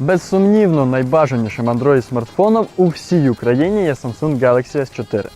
Безсумнівно, найбажанішим Android смартфоном у всій Україні є Samsung Galaxy S4.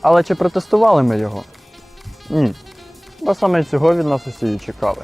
Але чи протестували ми його? Ні. Бо саме цього від нас усі і чекали.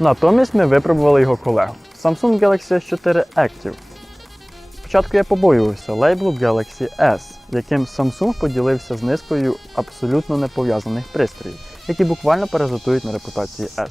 Натомість ми випробували його колегу Samsung Galaxy S4 Active. Спочатку я побоювався лейблу Galaxy S, яким Samsung поділився з низкою абсолютно непов'язаних пристроїв, які буквально паразитують на репутації S.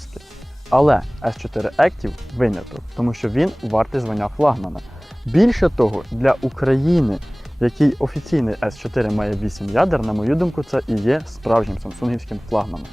Але S4 Active виняток, тому що він вартий звання флагмана. Більше того, для України, в якій офіційний S4 має 8 ядер, на мою думку, це і є справжнім самсунгівським флагманом.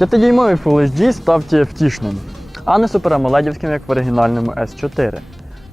5-дюймовий Full HD ставте втішним, а не суперамоледівським, як в оригінальному S4.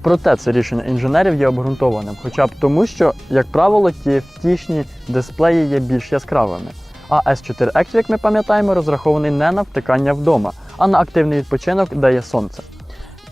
Проте це рішення інженерів є обґрунтованим, хоча б тому, що, як правило, ті втішні дисплеї є більш яскравими. А S4 X, як ми пам'ятаємо, розрахований не на втикання вдома, а на активний відпочинок, де є сонце.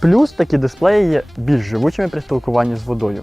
Плюс такі дисплеї є більш живучими при спілкуванні з водою.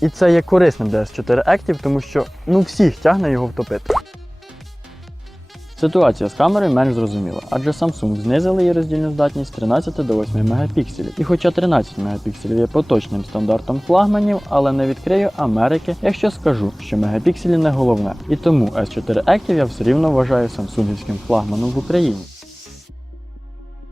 І це є корисним для S4 Active, тому що ну всіх тягне його втопити. Ситуація з камерою менш зрозуміла, адже Samsung знизили її роздільну здатність з 13 до 8 мегапікселів. І хоча 13 мегапікселів є поточним стандартом флагманів, але не відкрию Америки, якщо скажу, що мегапікселі не головне. І тому S4 Active я все рівно вважаю самсунгівським флагманом в Україні.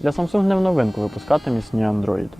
Для Samsung не в новинку випускати міцні андроїди.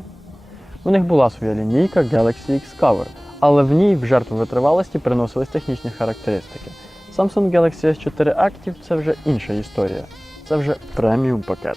У них була своя лінійка Galaxy X Cover, але в ній в жертву витривалості приносились технічні характеристики. Samsung Galaxy S4 Active це вже інша історія. Це вже преміум пакет.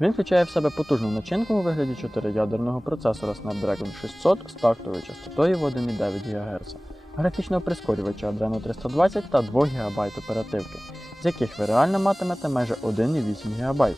Він включає в себе потужну начинку у вигляді 4-ядерного процесора Snapdragon 600 з тактовою частотою в 1,9 ГГц, графічного прискорювача Adreno 320 та 2 ГБ оперативки, з яких ви реально матимете майже 1,8 ГБ.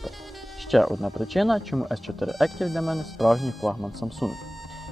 Ще одна причина, чому S4 Active для мене справжній флагман Samsung.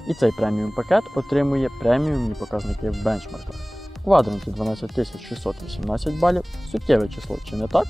І цей преміум пакет отримує преміумні показники в бенчмарках. Квадранті 12618 балів, суттєве число чи не так,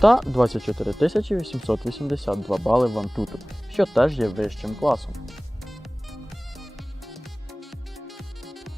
та 24882 бали в Antutu, що теж є вищим класом.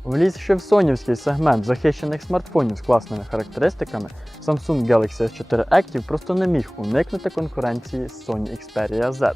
Влізши в сонівський сегмент захищених смартфонів з класними характеристиками, Samsung Galaxy S4 Active просто не міг уникнути конкуренції з Sony Xperia Z,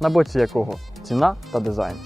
на боці якого ціна та дизайн.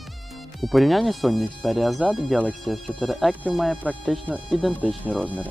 У порівнянні Sony Xperia Z Galaxy S4 Active має практично ідентичні розміри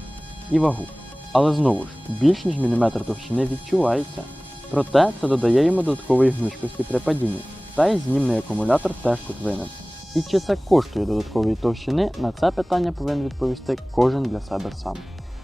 і вагу. Але знову ж, більш ніж міліметр товщини відчувається. Проте це додає йому додаткової гнучкості при падінні, та й знімний акумулятор теж тут винен. І чи це коштує додаткової товщини, на це питання повинен відповісти кожен для себе сам.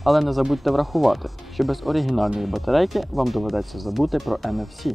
Але не забудьте врахувати, що без оригінальної батарейки вам доведеться забути про NFC.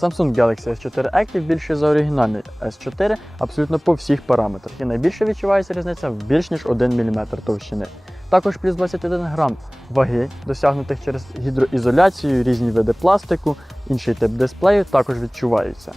Samsung Galaxy S4 Active більше за оригінальний S4 абсолютно по всіх параметрах, і найбільше відчувається різниця в більш ніж 1 мм товщини. Також плюс 21 грам ваги, досягнутих через гідроізоляцію, різні види пластику, інший тип дисплею також відчуваються.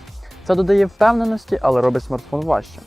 Це додає впевненості, але робить смартфон важчим.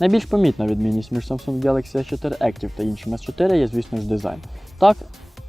Найбільш помітна відмінність між Samsung Galaxy S4 Active та іншим S4 є, звісно ж, дизайн. Так,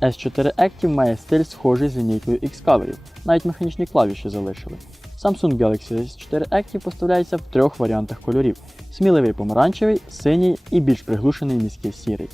S4 Active має стиль схожий з лінійкою Xcover, навіть механічні клавіші залишили. Samsung Galaxy S4 Active поставляється в трьох варіантах кольорів: сміливий помаранчевий, синій і більш приглушений міський сірий.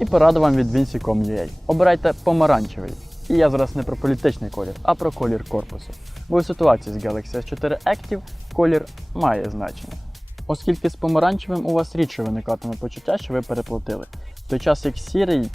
І порада вам від Vinci.com.ua. Обирайте помаранчевий. І я зараз не про політичний колір, а про колір корпусу. Бо у ситуації з Galaxy S4 Active колір має значення. Оскільки з помаранчевим у вас рідше виникатиме почуття, що ви переплатили, в той час як сірий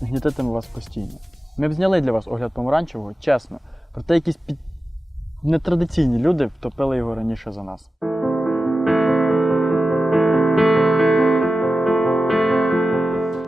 гнітитиме вас постійно. Ми б зняли для вас огляд помаранчевого, чесно, проте якісь під... нетрадиційні люди втопили його раніше за нас.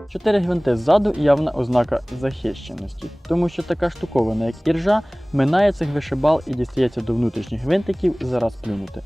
Чотири гвинти ззаду явна ознака захищеності, тому що така штуковина, як іржа, минає цих вишибал і дістається до внутрішніх гвинтиків зараз плюнути.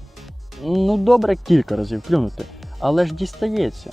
Ну, добре, кілька разів плюнути, але ж дістається.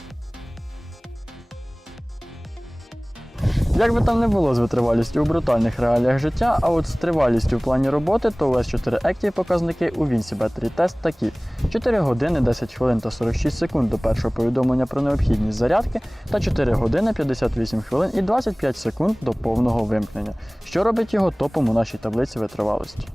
Як би там не було з витривалістю у брутальних реаліях життя, а от з тривалістю в плані роботи, то у S4 Active показники у Вінсі Battery Test такі: 4 години 10 хвилин та 46 секунд до першого повідомлення про необхідність зарядки та 4 години 58 хвилин і 25 секунд до повного вимкнення, що робить його топом у нашій таблиці витривалості.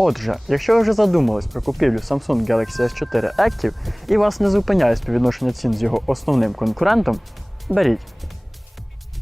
Отже, якщо ви вже задумались про купівлю Samsung Galaxy S4 Active і вас не зупиняє співвідношення цін з його основним конкурентом, беріть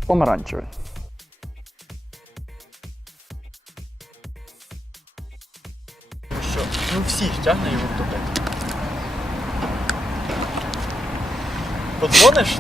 помаранчевий. Ну що, ну всіх тягне його втопити. Подзвониш?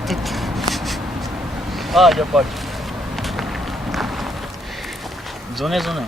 А, я бачу. Дзвони, дзвони.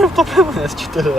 perguntar pra ela, título.